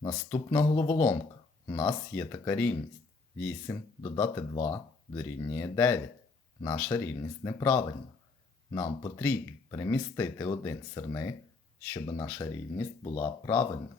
Наступна головоломка. У нас є така рівність. 8 додати 2 дорівнює 9. Наша рівність неправильна. Нам потрібно перемістити один сирник, щоб наша рівність була правильною.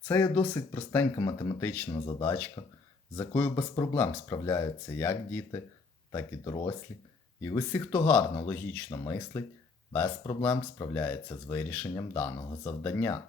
Це є досить простенька математична задачка, з якою без проблем справляються як діти, так і дорослі. І усі, хто гарно логічно мислить, без проблем справляється з вирішенням даного завдання.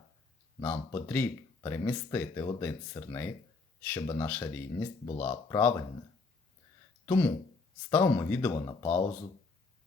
Нам потрібно перемістити один сирник, щоб наша рівність була правильною. Тому ставимо відео на паузу,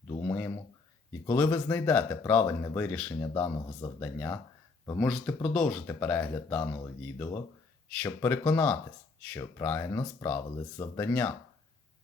думаємо, і коли ви знайдете правильне вирішення даного завдання, ви можете продовжити перегляд даного відео, щоб переконатись, що ви правильно справились з завданням.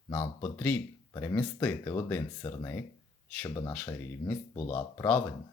Нам потрібно перемістити один сирник, щоб наша рівність була правильною.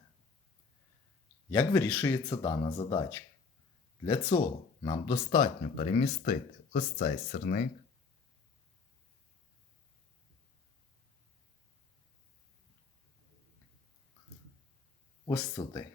Як вирішується дана задачка? Для цього нам достатньо перемістити ось цей сирник. Ось сюди.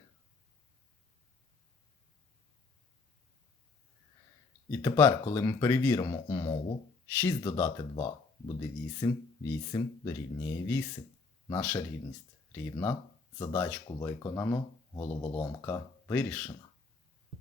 І тепер, коли ми перевіримо умову, 6 додати 2 буде 8, 8 дорівнює 8. Наша рівність рівна. Задачку виконано, головоломка вирішена.